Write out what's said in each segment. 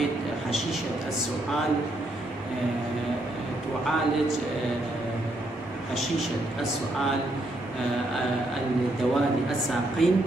علاقة حشيشة السعال آه، تعالج آه، حشيشة السعال آه، الدوالي الساقين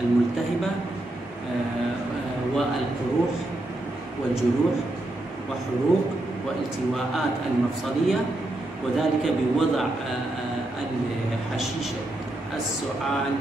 الملتهبة والقروح والجروح وحروق والتواءات المفصلية وذلك بوضع الحشيشة السعال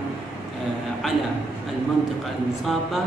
على المنطقة المصابة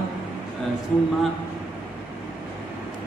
ثم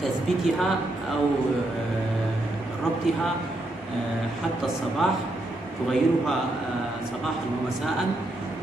تثبيتها أو ربطها حتى الصباح. تغيرها صباحا ومساء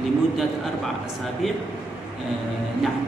لمدة أربع أسابيع. نعم.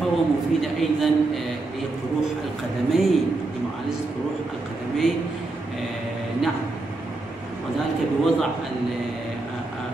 فهو مفيد أيضا لقروح القدمين لمعالجة قروح القدمين. نعم. وذلك بوضع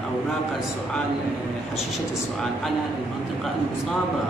أوراق السعال حشيشة السعال على المنطقة المصابة.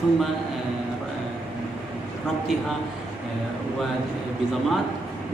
ثم ربطها بضماد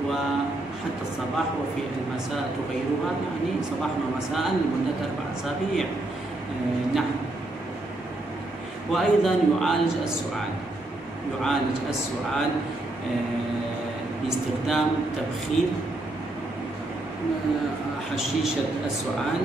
وحتى الصباح وفي المساء تغيرها يعني صباحا ومساء لمدة أربع أسابيع. نعم. وأيضا يعالج السعال. يعالج السعال باستخدام تبخير حشيشة السعال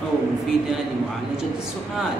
فهو مفيدة لمعالجة السعال.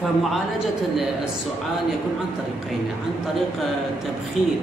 فمعالجة السعال يكون عن طريقين عن طريق تبخير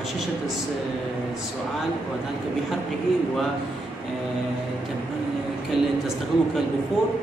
حشيشة السعال وذلك بحرقه و تستخدمه كالبخور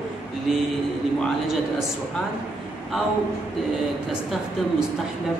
لمعالجة السعال أو تستخدم مستحلب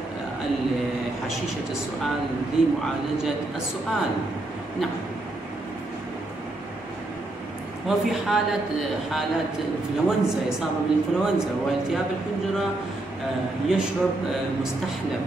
حشيشة السعال لمعالجة السعال. نعم. وفي حالة حالة انفلونزا إصابة بالانفلونزا والتهاب الحنجرة يشرب مستحلب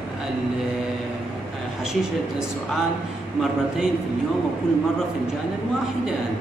حشيشة السعال مرتين في اليوم وكل مرة فنجانا واحدا.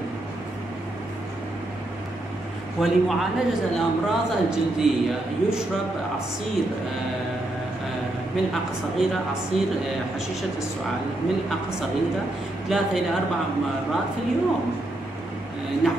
ولمعالجة الأمراض الجلدية يشرب عصير ملعقة صغيرة عصير حشيشة السعال ملعقة صغيرة ثلاثة إلى أربع مرات في اليوم. نعم.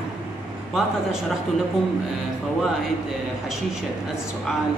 وهكذا شرحت لكم فوائد حشيشة السعال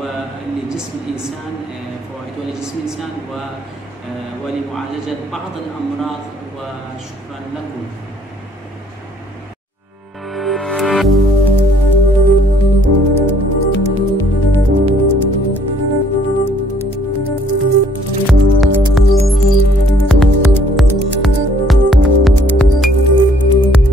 ولجسم الإنسان فوائد لجسم الإنسان ولمعالجة بعض الأمراض لكم